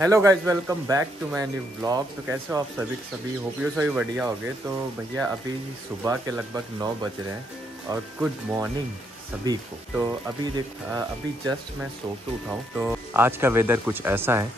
Hello guys welcome back to my new blog तो कैसे हो आप सभी सभी? होप यू सभी बढ़िया हो गए तो भैया, अभी सुबह के लगभग नौ बज रहे हैं और गुड मॉर्निंग सभी को। तो अभी देख अभी जस्ट मैं सो के उठाऊँ तो आज का वेदर कुछ ऐसा है।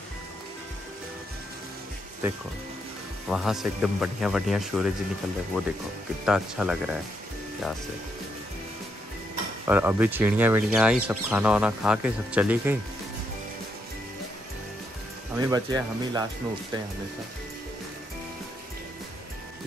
देखो, वहाँ से एकदम बढ़िया बढ़िया सूरज निकल रहे वो देखो, कितना अच्छा लग रहा है। यहाँ से। और अभी चिड़िया विड़िया आई, सब खाना वाना खा के सब चली गई। हम ही बचे हैं हम ही लास्ट में उठते हैं हमेशा।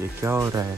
ये क्या हो रहा है?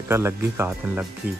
इसका लग्गी का हाथ लग्गी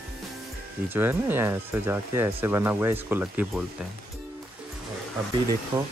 ये जो है ना यहाँ ऐसे जाके ऐसे बना हुआ है इसको लग्गी बोलते हैं। अभी देखो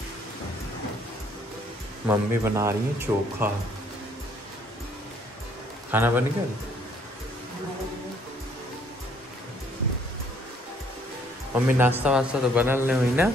मम्मी बना रही है चोखा। खाना बन गया? मम्मी नाश्ता वास्ता तो बनल नहीं हुई ना?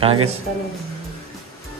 कहाँ के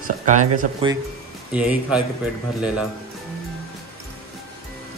सब कहाँ के सब कोई? यही खा के पेट भर लेला।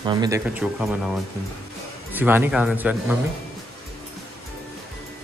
मम्मी देखो चोखा बना हुआ थी शिवानी कहाँ गई शिवानी मम्मी?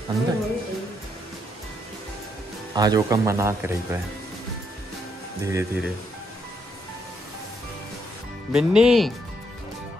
अंदर? आज वो कम मना कर रही है। धीरे धीरे। बिन्नी!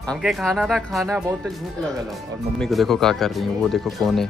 हमके खाना था खाना बहुत तेज भूख लगल और मम्मी को देखो क्या कर रही है वो देखो कौन है।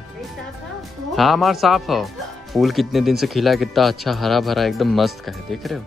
हाँ हमारा साफ़ हो। फूल कितने दिन से खिला कितना अच्छा हरा भरा एकदम मस्त का है, देख रहे हो?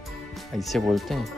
ऐसे बोलते हैं।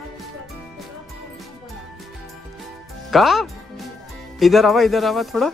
का? इधर आवा इधर आवा थोड़ा।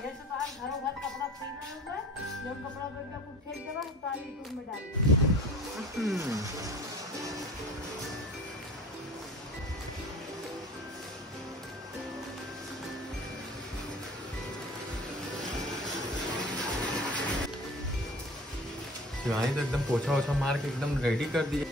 शिवानी तो एकदम पोछा ओछा मार के एकदम रेडी कर दिया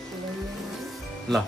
ला।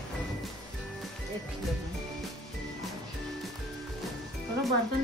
बर्तन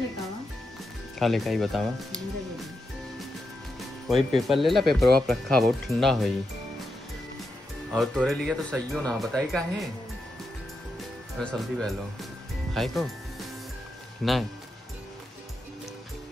खा ले का ही बतावा। वही पेपर ले ला पेपर आप रखा बहुत ठंडा हो और तोरे लिए तो सही हो ना बताई का है? मैं सब्ज़ी पहलो खाई को? नहीं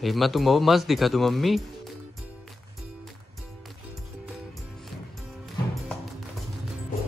हिम्मत तुम बहुत मस्त दिखा तू मम्मी।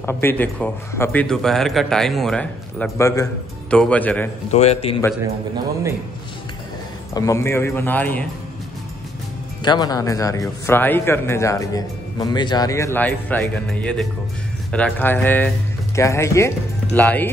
अभी देखो अभी दोपहर का टाइम हो रहा है लगभग दो बज रहे हैं दो या तीन बज रहे होंगे ना मम्मी? और मम्मी अभी बना रही हैं। क्या बनाने जा रही हो? फ्राई करने जा रही है। मम्मी जा रही है लाइव फ्राई करने ये देखो। रखा है क्या है ये? लाई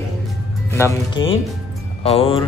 नमकीन और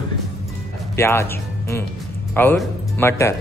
प्याज हम्म, और मटर।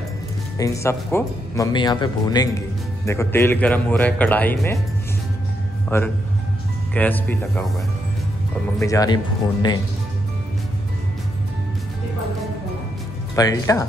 इन सबको मम्मी यहाँ पे भूनेंगी। देखो तेल गरम हो रहा है कढ़ाई में और गैस भी लगा हुआ है। और मम्मी जा रही भूनने। पलटा?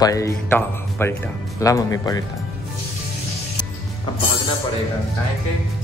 पलटा पलटा। ला मम्मी पलटा। अब भागना पड़ेगा। के?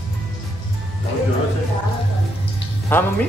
हाँ मम्मी?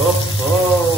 ओहो।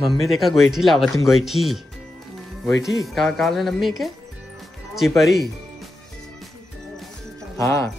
मम्मी देखा गोईठी लावत गोईठी। गोईठी? का काले मम्मी के? चिपरी। हाँ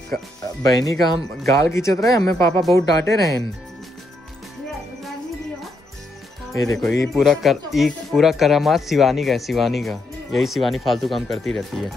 बहनी का हम गाल खींचत रहे, हमें पापा बहुत डांटे रहे ये देखो, ये पूरा कर ये पूरा करामात शिवानी का है, शिवानी का। यही शिवानी फालतू काम करती रहती है।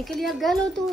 निकल गल हो तू।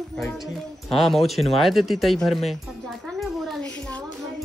हाँ मऊ छिनवाए देती तई भर में। अब जाता ना बोरा लेकिन आवा घर भी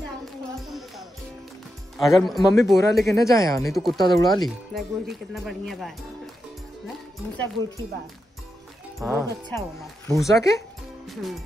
अगर मम्मी बोरा लेके न जाया नहीं तो कुत्ता दौड़ा ली। मैं कितना बढ़िया बा ना? मूसा बा हाँ। अच्छा होला भूसा के? हम्म।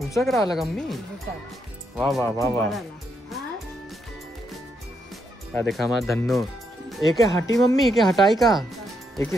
भूसा करा लगा मम्मी। वाह वाह वाह वाह। हाँ। देखा हमारा धन्नो। एक है हटी मम्मी एक है हटाई का। एक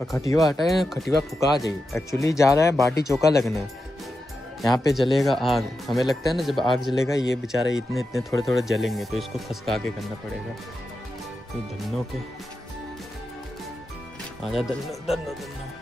और हटाए ना खटिवा फुका गई एक्चुअली जा रहा है बाटी चौका लगने। यहाँ पे जलेगा आग। हमें लगता है ना, जब आग जलेगा, ये बेचारे इतने इतने थोड़े थोड़े जलेंगे तो इसको खसका के करना पड़ेगा। ये धन्नो के। आजा धन्नो धन्नो धन्नो।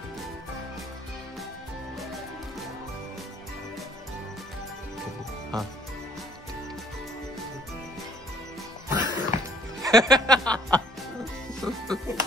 हाँ।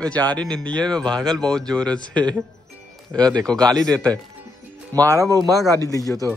बेचारी निंदिए में भागल बहुत ज़ोर से। देखो, गाली देते मारा माँ गाली दी तो।